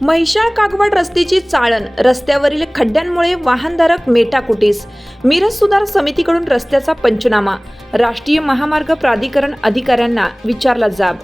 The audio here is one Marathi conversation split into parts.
महिषाळ कागवाड रस्त्याची चाळण रस्त्यावरील खड्ड्यांमुळे वाहनधारक मेटाकुटीस. मिरज सुधार समितीकडून रस्त्याचा पंचनामा. राष्ट्रीय महामार्ग प्राधिकरण अधिकाऱ्यांना विचारला जाब.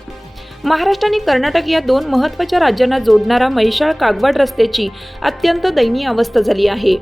महाराष्ट्र आणि कर्नाटक या दोन महत्त्वाच्या राज्यांना जोडणारा मैशाळ कागवाड रस्त्याची अत्यंत दयनीय अवस्था झाली आहे.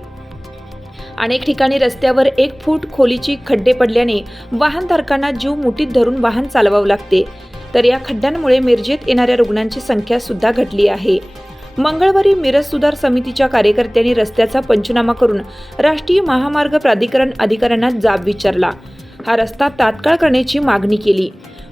अनेक ठिकाणी रस्त्यावर एक फूट खोलीची खड्डे पडल्याने वाहनधारकांना जीव मुठीत धरून वाहन चालवावं लागते. तर या खड्ड्यांमुळे मिरजेत येणाऱ्या रुग्णांची संख्या सुद्धा घटली आहे. मंगळवारी मिरज सुधार समितीच्या कार्यकर्त्यांनी रस्त्याचा पंचनामा करून राष्ट्रीय महामार्ग प्राधिकरण अधिकाऱ्यांना जाब विचारला. हा रस्ता तात्काळ करण्याची मागणी केली.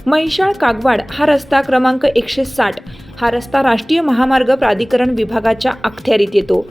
महिषाळ कागवाड हा रस्ता क्रमांक एकशे साठ. हा रस्ता राष्ट्रीय महामार्ग प्राधिकरण विभागाच्या अखत्यारीत येतो.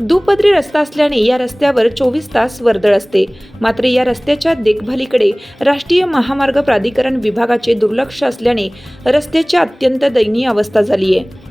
दुपदरी रस्ता असल्याने या रस्त्यावर चोवीस तास वर्दळ असते. मात्र या रस्त्याच्या देखभालीकडे राष्ट्रीय महामार्ग प्राधिकरण विभागाचे दुर्लक्ष असल्याने रस्त्याची अत्यंत दयनीय अवस्था झाली आहे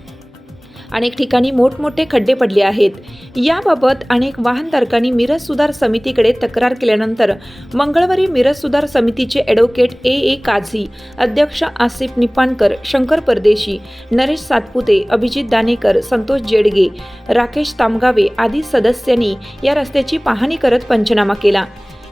अनेक ठिकाणी मोठमोठे खड्डे पडले आहेत. याबाबत अनेक वाहनधारकांनी मिरज सुधार समितीकडे तक्रार केल्यानंतर मंगळवारी मिरज सुधार समितीचे ॲडव्होकेट ए. ए. काझी अध्यक्ष आसिफ निपाणकर शंकर परदेशी नरेश सातपुते अभिजित दानेकर संतोष जेडगे राकेश तामगावे आदी सदस्यांनी या रस्त्याची पाहणी करत पंचनामा केला.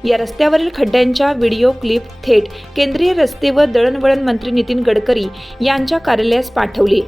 या रस्त्यावरील खड्ड्यांच्या व्हिडिओ क्लिप थेट केंद्रीय रस्ते व दळणवळण मंत्री नितीन गडकरी यांच्या कार्यालयास पाठवले.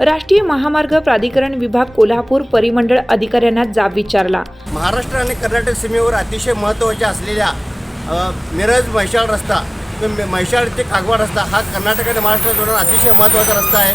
राष्ट्रीय महामार्ग प्राधिकरण विभाग कोल्हापूर परिमंडळ अधिकाऱ्यांना जाब विचारला. महाराष्ट्र आणि कर्नाटक सीमेवर अतिशय महत्त्वाच्या असलेल्या मिरज म्हैशाळ रस्ता म्हैशाळ ते कागवाड रस्ता हा कर्नाटक आणि महाराष्ट्र जोडणारा अतिशय महत्त्वाचा रस्ता आहे.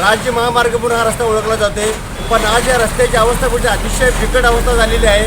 राज्य महामार्ग म्हणून हा रस्ता ओळखला जाते पण आज या रस्त्याची अवस्था म्हणजे अतिशय बिकट अवस्था झालेली आहे.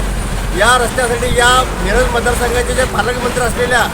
या रस्त्यासाठी या मिरज मतदारसंघाचे जे पालकमंत्री असलेल्या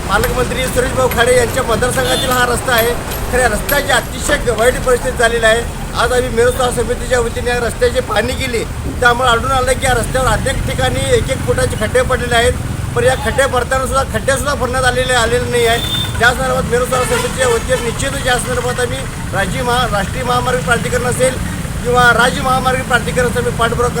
पालकमंत्री सुरेशभाऊ खाडे यांच्या मतदारसंघातील हा रस्ता आहे. खऱ्या रस्त्याची अतिशय वाईट परिस्थिती झालेली आहे. आज आम्ही मिरजगाव समितीच्या वतीने या रस्त्याची पाहणी केली. त्यामुळे आढळून आलं की या रस्त्यावर अनेक ठिकाणी एक एक फुटाचे खड्डे पडलेले आहेत. पण या खड्डे भरताना सुद्धा खड्डेसुद्धा भरण्यात आलेले आलेले नाही आहे त्या संदर्भात मिरजगाव समितीच्या वतीने निश्चितच या संदर्भात आम्ही राज्य महा राष्ट्रीय महामार्ग प्राधिकरण असेल किंवा राज्य महामार्ग प्राधिकरणाचा मी पाठपुरावा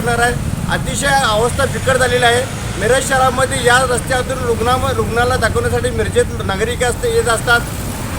करणार आहे. अतिशय अवस्था बिकट झालेली आहे. मिरज शहरामध्ये या रस्त्यातून रुग्णा रुग्णाला दाखवण्यासाठी मिरजेत नागरिक असते येत असतात.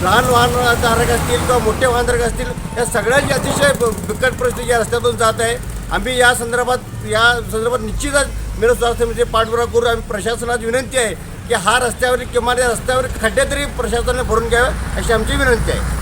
लहान वाहनधारक असतील किंवा मोठे वाहनधारक असतील या सगळ्यांची अतिशय ब- बिकट परिस्थिती या रस्त्यातून जात आहे. आम्ही या संदर्भात या संदर्भात निश्चितच मिरज स्वास्थ्य म्हणजे पाठपुरावा करू. आम्ही प्रशासनाची विनंती आहे की हा रस्त्यावर किंवा या रस्त्यावर खड्डे तरी प्रशासनाने भरून घ्यावे अशी आमची विनंती आहे.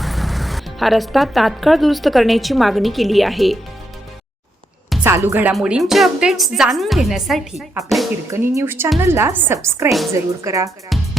हा रस्ता तात्काळ दुरुस्त करण्याची मागणी केली आहे. चालू घडामोडींचे अपडेट्स जाणून घेण्यासाठी आपल्या हिरकणी न्यूज चॅनलला सबस्क्राईब जरूर करा.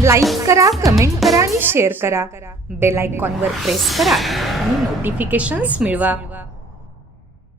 लाईक करा कमेंट करा आणि शेअर करा. बेल आयकॉनवर प्रेस करा आणि नोटिफिकेशन्स मिळवा.